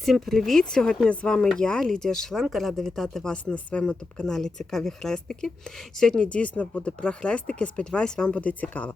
Всім привіт! Сьогодні з вами я, Лідія Шленка. Рада вітати вас на своєму ютуб-каналі Цікаві хрестики. Сьогодні дійсно буде про хрестики. Сподіваюсь, вам буде цікаво.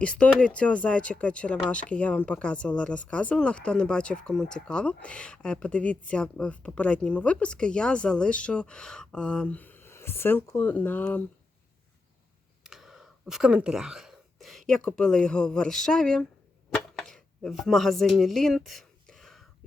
Історію цього зайчика черевашки я вам показувала, розказувала. Хто не бачив, кому цікаво, е, подивіться в попередньому випуску. Я залишу ссылку на в коментарях. Я купила його в Варшаві в магазині Лінд.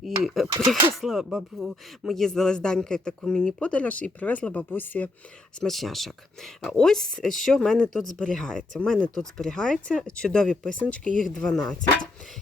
І е, привезла бабу, ми їздили з Данькою таку міні-подорож і привезла бабусі смачняшок. Ось що в мене тут зберігається. У мене тут зберігаються чудові писаночки, їх 12,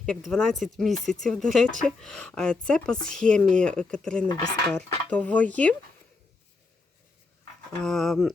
як 12 місяців, до речі. Е, Це по схемі Катерини Безпертової. Е,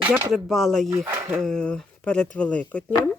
Я придбала їх е, перед Великоднем.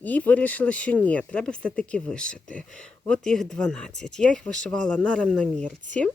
І вирішила, що ні, треба все-таки вишити. От їх 12. Я їх вишивала на ремномірці.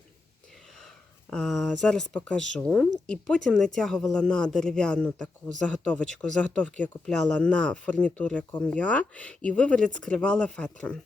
Зараз покажу. І потім натягувала на дерев'яну таку заготовочку. Заготовки я купляла на фурнітурі ком'я і виворіт скривала фетром.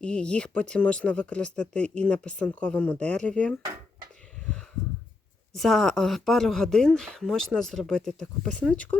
І їх потім можна використати і на писанковому дереві. За пару годин можна зробити таку писаночку.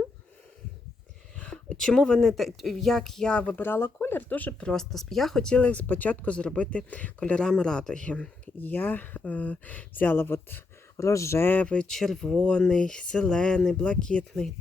Чому вони як я вибирала колір, дуже просто. Я хотіла їх спочатку зробити кольорами радуги. Я е, взяла от рожевий, червоний, зелений, блакитний.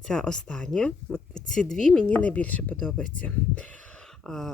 Це останнє. От ці дві мені найбільше подобаються.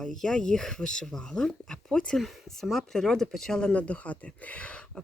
Я їх вишивала, а потім сама природа почала надухати.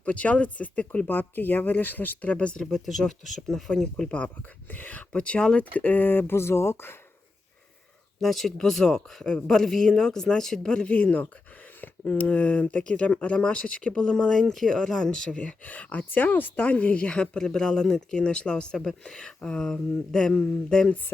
Почали цвісти кульбабки. Я вирішила, що треба зробити жовту, щоб на фоні кульбабок. Почали е, бузок, значить бузок, Е, барвінок, значить барвінок. Такі ромашечки були маленькі, оранжеві. А ця остання я перебрала нитки і знайшла у себе ДМ, ДМЦ,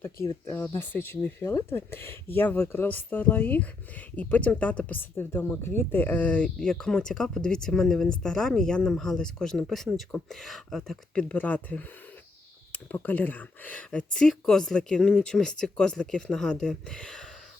такі от, е, насичені фіолетові. Я використала їх, і потім тато посадив вдома квіти. Е, як Кому цікаво, подивіться в мене в інстаграмі. Я намагалась кожну писаночку е, так підбирати по кольорам. Ці козлики, мені чомусь цих козликів нагадує.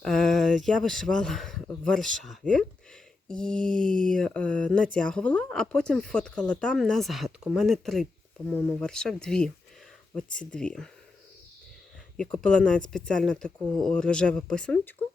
Е, Я вишивала в Варшаві і е, натягувала, а потім фоткала там на згадку. У мене три, по-моєму, Варшав, дві. Оці дві. Я купила навіть спеціально таку рожеву писаночку.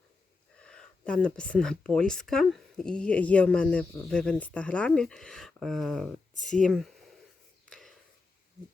Там написано польська. І є в мене в в інстаграмі е, ці,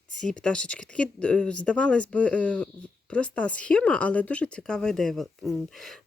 ці пташечки. Такі, здавалось би, проста схема, але дуже цікава ідея.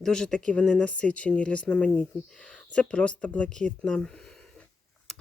Дуже такі вони насичені, різноманітні. Це просто блакитна.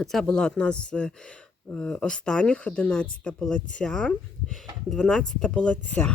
Це була одна з е, останніх, 11 була ця, 12 була ця.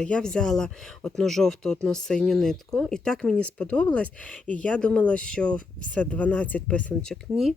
Я взяла одну жовту, одну синю нитку, і так мені сподобалось. І я думала, що все 12 писаночок. Ні.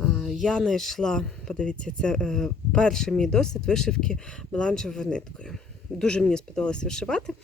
Е, Я знайшла, подивіться, це е, перший мій досвід вишивки меланжевою ниткою. Дуже мені сподобалось вишивати.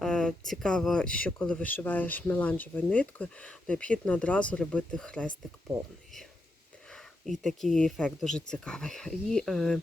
Е, Цікаво, що коли вишиваєш меланжевою ниткою, необхідно одразу робити хрестик повний. І такий ефект дуже цікавий. І е,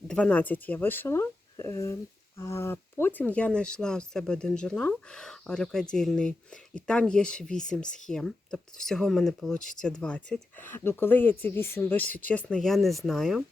12 я вишила, е, а потім я знайшла у себе один журнал рукодільний, і там є ще 8 схем. Тобто всього в мене вийде 20. Ну, коли я ці 8 вишу, чесно, я не знаю.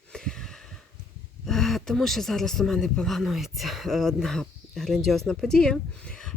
Тому що зараз у мене планується е, одна грандіозна подія,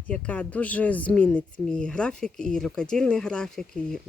яка дуже змінить мій графік, і рукодільний графік, і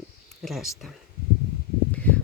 решта.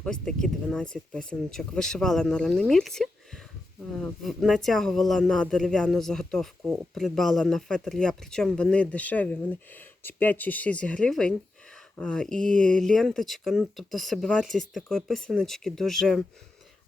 Ось такі 12 писаночок. Вишивала на ремномірці, е, натягувала на дерев'яну заготовку, придбала на фетр причому вони дешеві, вони 5 чи 6 гривень. Е, І ленточка, ну тобто собівартість такої писаночки дуже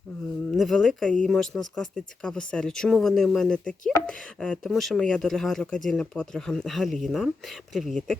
невелика і можна скласти цікаву серію. Чому вони у мене такі? Е, Тому що моя дорога рукодільна подруга Галіна, привітик,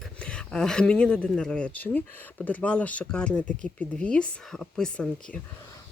е, мені на день народження подарувала шикарний такий підвіз писанки.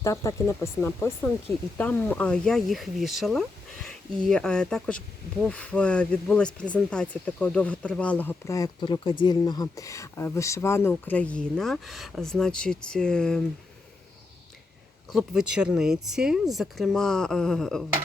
Там так і написано писанки, і там я їх вішала. І е, також був, е, відбулась презентація такого довготривалого проєкту рукодільного е, Вишивана Україна. Значить, е, клуб вечорниці, зокрема, е,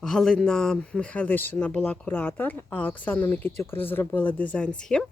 Галина Михайлишина була куратор, а Оксана Микитюк розробила дизайн схем,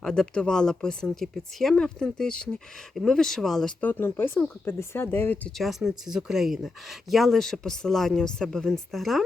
адаптувала писанки під схеми автентичні. І ми вишивали 101 писанку 59 учасниць з України. Я лише посилання у себе в інстаграм.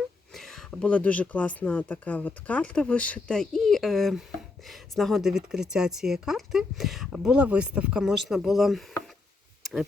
Була дуже класна така от карта вишита. І е, з нагоди відкриття цієї карти була виставка. Можна було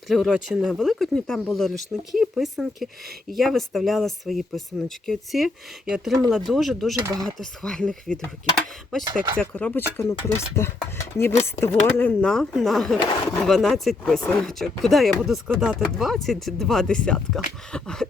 приурочена Великодню, там були рушники, писанки, і я виставляла свої писаночки. Оці і отримала дуже-дуже багато схвальних відгуків. Бачите, як ця коробочка ну просто ніби створена на 12 писаночок. Куди я буду складати 22 десятка?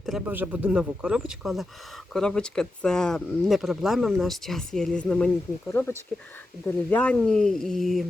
Треба вже буде нову коробочку, але коробочка це не проблема. В наш час є різноманітні коробочки, дерев'яні і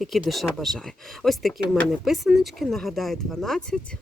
які душа бажає. Ось такі в мене писаночки, нагадаю, 12.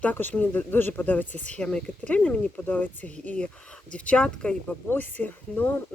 Також мені дуже подобається схема Екатерини, мені подобається і дівчатка, і бабусі. Ну,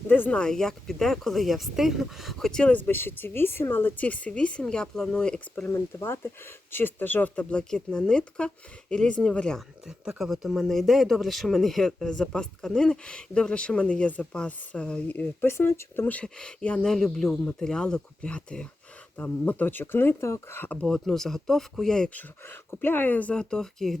не знаю, як піде, коли я встигну. Хотілося б ще ці вісім, але ці всі вісім я планую експериментувати. Чиста жовта блакитна нитка і різні варіанти. Така от у мене ідея. Добре, що в мене є е, запас тканини, і добре, що в мене є запас е, писаночок, тому що я не люблю матеріали купляти там моточок ниток або одну заготовку. Я, якщо купляю заготовки, їх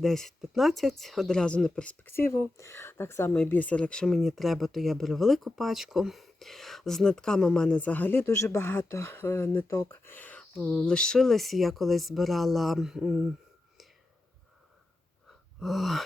10-15 одразу на перспективу. Так само і бісер, якщо мені треба, то я беру велику пачку. З нитками у мене взагалі дуже багато е, ниток лишилось. Я колись збирала.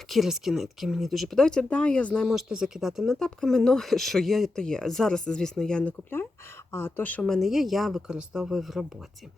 Кіровські нитки мені дуже подобаються. Да, я знаю, можете закидати нотапками, але що є, то є. Зараз, звісно, я не купляю, а то, що в мене є, я використовую в роботі.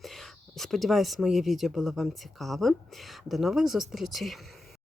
Сподіваюсь, моє відео було вам цікавим. До нових зустрічей!